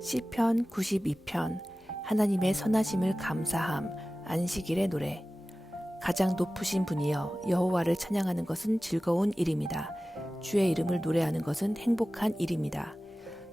시편 92편 하나님의 선하심을 감사함 안식일의 노래 가장 높으신 분이여 여호와를 찬양하는 것은 즐거운 일입니다. 주의 이름을 노래하는 것은 행복한 일입니다.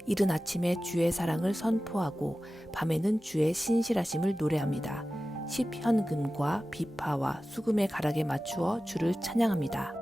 이른 아침에 주의 사랑을 선포하고 밤에는 주의 신실하심을 노래합니다. 시편금과 비파와 수금의 가락에 맞추어 주를 찬양합니다.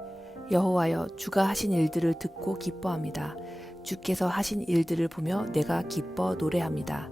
여호와여 주가 하신 일들을 듣고 기뻐합니다. 주께서 하신 일들을 보며 내가 기뻐 노래합니다.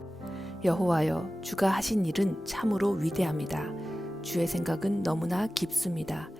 여호와여 주가 하신 일은 참으로 위대합니다. 주의 생각은 너무나 깊습니다.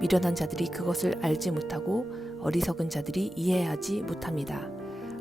미련한 자들이 그것을 알지 못하고 어리석은 자들이 이해하지 못합니다.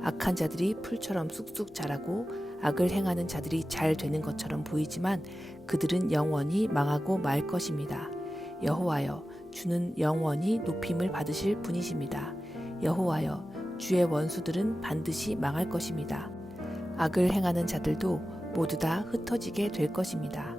악한 자들이 풀처럼 쑥쑥 자라고 악을 행하는 자들이 잘 되는 것처럼 보이지만 그들은 영원히 망하고 말 것입니다. 여호와여 주는 영원히 높임을 받으실 분이십니다. 여호와여 주의 원수들은 반드시 망할 것입니다. 악을 행하는 자들도 모두 다 흩어지게 될 것입니다.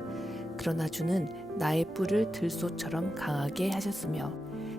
그러나 주는 나의 뿔을 들소처럼 강하게 하셨으며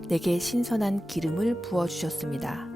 내게 신선한 기름을 부어 주셨습니다.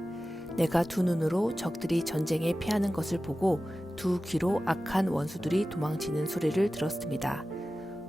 내가 두 눈으로 적들이 전쟁에 패하는 것을 보고 두 귀로 악한 원수들이 도망치는 소리를 들었습니다.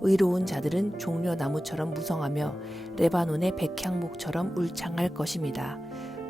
의로운 자들은 종려나무처럼 무성하며 레바논의 백향목처럼 울창할 것입니다.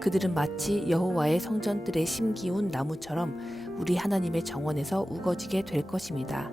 그들은 마치 여호와의 성전들의 심기운 나무처럼 우리 하나님의 정원에서 우거지게 될 것입니다.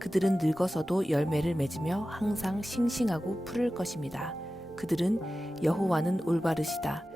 그들은 늙어서도 열매를 맺으며 항상 싱싱하고 푸를 것입니다. 그들은 여호와는 올바르시다.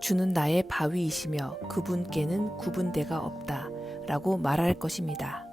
주는 나의 바위이시며 그분께는 구분대가 없다. 라고 말할 것입니다.